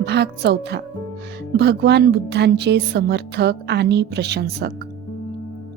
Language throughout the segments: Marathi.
भाग चौथा. भगवान बुद्धांचे समर्थक आणि प्रशंसक.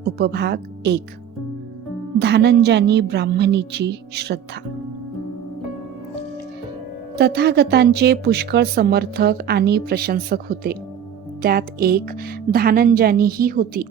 उपभाग एक. धानंजानी ब्राह्मणीची श्रद्धा. तथागतांचे पुष्कळ समर्थक आणि प्रशंसक होते. त्यात एक धानंजानी ही होती.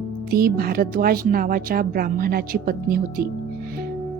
ती भारद्वाज नावाच्या ब्राह्मणाची पत्नी होती.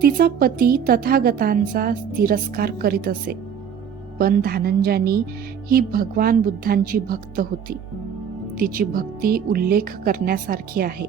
तिचा पती तथागतांचा तिरस्कार करीत असे. पण धानंजानी ही भगवान बुद्धांची भक्त होती. तिची भक्ती उल्लेख करण्यासारखी आहे.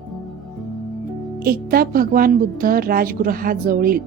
एकदा भगवान बुद्ध राजगृहाजवळील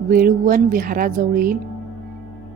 वेळुवन विहाराजवळील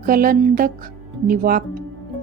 कलंदक निवाप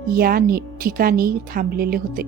या नि- ठिकाणी थांबलेले होते.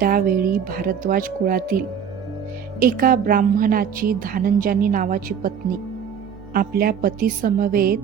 त्यावेळी भारद्वाज कुळातील एका ब्राह्मणाची धानंजानी नावाची पत्नी आपल्या पतीसमवेत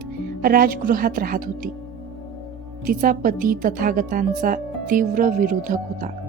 राजगृहात राहत होती. तिचा पती तथागतांचा तीव्र विरोधक होता.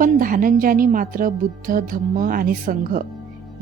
पण धानंजानी मात्र बुद्ध धम्म आणि संघ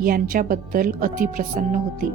यांच्याबद्दल अतिप्रसन्न होती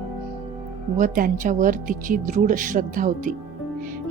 व त्यांच्यावर तिची दृढ श्रद्धा होती.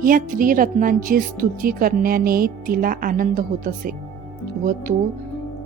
या त्रिरत्नांची स्तुती करण्याने तिला आनंद होत असे व तो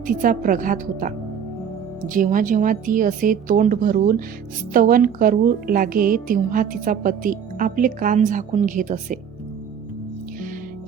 तिचा प्रघात होता. जेव्हा जेव्हा ती असे तोंड भरून स्तवन करू लागे तेव्हा तिचा पती आपले कान झाकून घेत असे.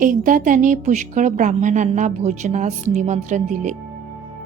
एकदा त्याने पुष्कळ ब्राह्मणांना भोजनास निमंत्रण दिले.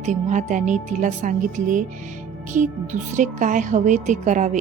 तेव्हा त्याने तिला सांगितले की दुसरे काय हवे ते करावे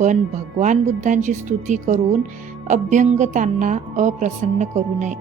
पण भगवान बुद्धांची स्तुती करून अभ्यंगतांना अप्रसन्न करू नये.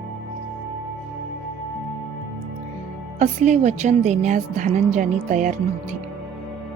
असले वचन देण्यास धानंजानी तयार नव्हती.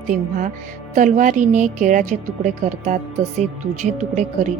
तेव्हा तलवारीने केळाचे तुकडे करतात तसे तुझे तुकडे करीन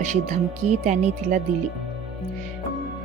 अशी धमकी त्याने तिला दिली.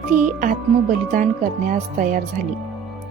ती आत्मबलिदान करण्यास तयार झाली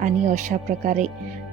आणि अशा प्रकारे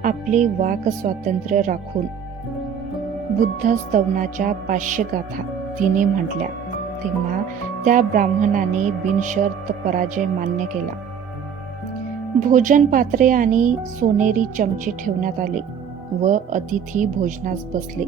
आपले वाक स्वातंत्र्य राखून बुद्ध स्तवनाच्या पाचशे गाथा तिने म्हटल्या. तेव्हा त्या ब्राह्मणाने बिनशर्त पराजय मान्य केला. भोजन पात्रे आणि सोनेरी चमचे ठेवण्यात आले. व अतिथी भोजनास बसले.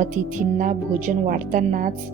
अतिथींना भोजन वाढतानाच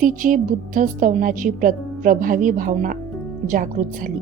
तिची बुद्ध स्तवनाची प्र प्रभावी भावना जागृत झाली.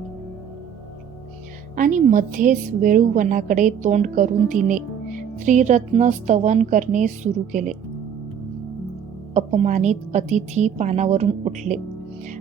आणि मध्येच वेळुवनाकडे तोंड करून तिने त्रिरत्न स्तवन करणे सुरू केले. अपमानित अतिथी पानावरून उठले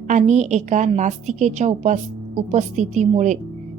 आणि एका नास्तिकेच्या उपास उपस्थितीमुळे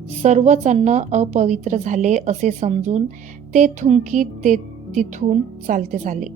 सर्वच अन्न अपवित्र झाले असे समजून ते थुंकीत ते तिथून चालते झाले.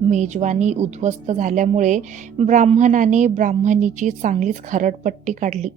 मेजवानी उद्ध्वस्त झाल्यामुळे ब्राह्मणाने ब्राह्मणीची चांगलीच खरडपट्टी काढली.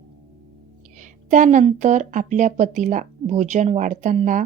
त्यानंतर आपल्या पतीला भोजन वाढताना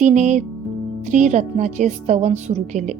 तिने त्रिरत्नाचे स्तवन सुरू केले.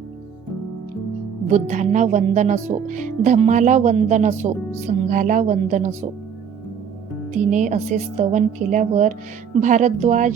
बुद्धांना वंदन असो धम्माला वंदन असो संघाला वंदन असो तिने असे स्तवन केल्यावर भारद्वाज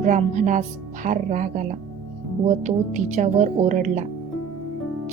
ब्राह्मणास फार राग आला व तो तिच्यावर ओरडला.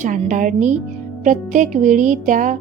चांडाळणी प्रत्येक वेळी त्या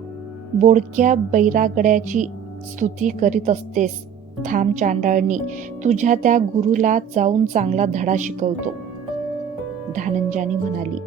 बोडक्या बैरागड्याची स्तुती करीत असतेस. थांब चांडाळणी तुझ्या त्या गुरुला जाऊन चांगला धडा शिकवतो. धानंजानी म्हणाली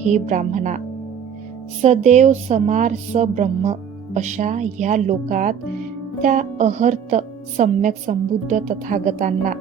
हे ब्राह्मणा सदैव समार स ब्रह्म अशा ह्या लोकात त्या अहर्त सम्यक संबुद्ध तथागतांना.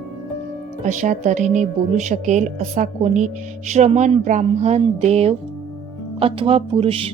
अशा तऱ्हेने बोलू शकेल असा कोणी श्रमण ब्राह्मण देव अथवा पुरुष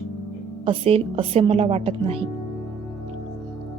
असेल असे मला वाटत नाही.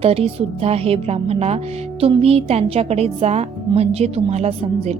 तरी सुद्धा हे ब्राह्मणा तुम्ही त्यांच्याकडे जा म्हणजे तुम्हाला समजेल.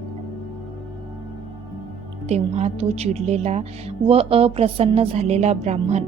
तेव्हा तो चिडलेला व अप्रसन्न झालेला ब्राह्मण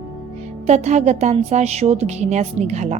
तथागतांचा शोध घेण्यास निघाला.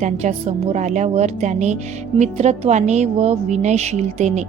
त्यांच्यासमोर आल्यावर त्याने मित्रत्वाने व विनयशीलतेने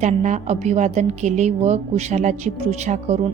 त्यांना अभिवादन केले व कुशालाची पृछा करून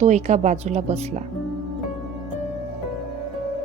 तो एका बाजूला बसला.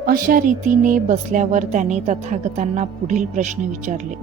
अशा रीतीने बसल्यावर त्याने तथागतांना पुढील प्रश्न विचारले.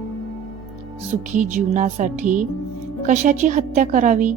सुखी जीवनासाठी कशाची हत्या करावी?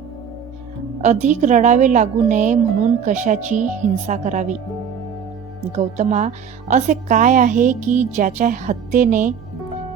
अधिक रडावे लागू नये म्हणून कशाची हिंसा करावी? गौतमा असे काय आहे की ज्याच्या हत्येने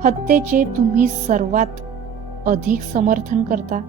हत्येचे तुम्ही सर्वात अधिक समर्थन करता?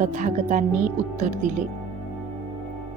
तथागतांनी उत्तर दिले.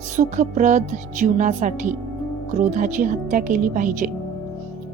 सुखप्रद जीवनासाठी क्रोधाची हत्या केली पाहिजे.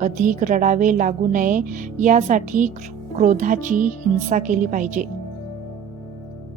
अधिक रडावे लागू नये यासाठी क्रोधाची हिंसा केली पाहिजे.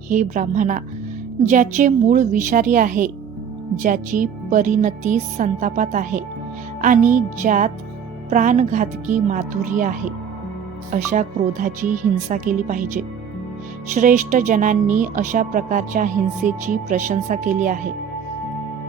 हे ब्राह्मणा ज्याचे मूळ विषारी आहे ज्याची परिणती संतापात आहे आणि ज्यात प्राणघातकी माधुर्य आहे. अशा क्रोधाची हिंसा केली पाहिजे. श्रेष्ठ जनांनी अशा प्रकारच्या हिंसेची प्रशंसा केली आहे.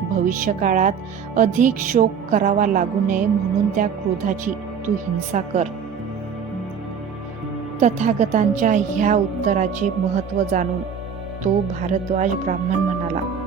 भविष्यकाळात अधिक शोक करावा लागू नये म्हणून त्या क्रोधाची तू हिंसा कर. तथागतांच्या ह्या उत्तराचे महत्त्व जाणून तो भारद्वाज ब्राह्मण म्हणाला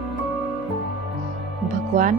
भगवान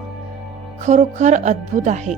खरोखर अद्भुत आहे.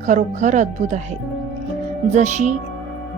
खरोखर अद्भुत आहे. जशी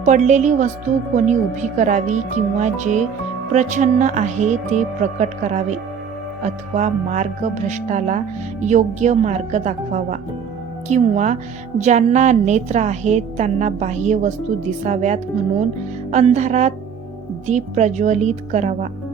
पडलेली वस्तू कोणी उभी करावी किंवा जे प्रछन्न आहे ते प्रकट करावे अथवा मार्ग भ्रष्टाला योग्य मार्ग दाखवावा किंवा ज्यांना नेत्र आहेत त्यांना बाह्य वस्तू दिसाव्यात म्हणून अंधारात दीप प्रज्वलित करावा.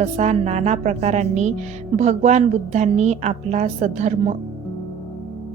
तसा नाना प्रकारांनी भगवान बुद्धांनी आपला सधर्म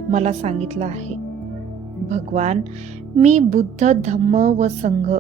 मला सांगितला आहे. भगवान मी बुद्ध धम्म व संघ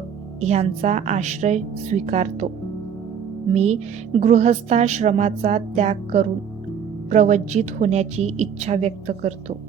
यांचा आश्रय स्वीकारतो. मी गृहस्थाश्रमाचा त्याग करून प्रवज्जित होण्याची इच्छा व्यक्त करतो.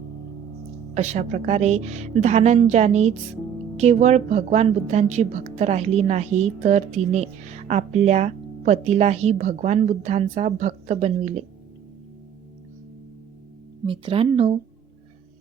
अशा प्रकारे धानंजानीच केवळ भगवान बुद्धांची भक्त राहिली नाही तर तिने आपल्या पतीलाही भगवान बुद्धांचा भक्त बनविले. मित्रांनो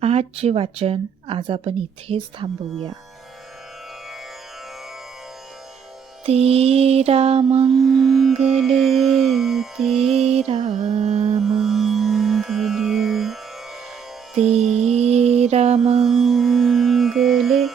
आजचे वाचन आज आपण इथेच थांबवूया. तेरा मंगल तेरा मंगल तेरा मंगल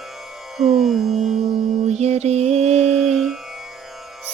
होय रे.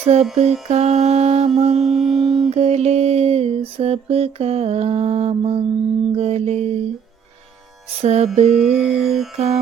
सबका मंगल सबका मंगल सबका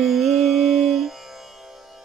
रे।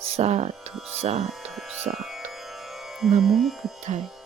साधू साधू साधू। नमो बुद्धाय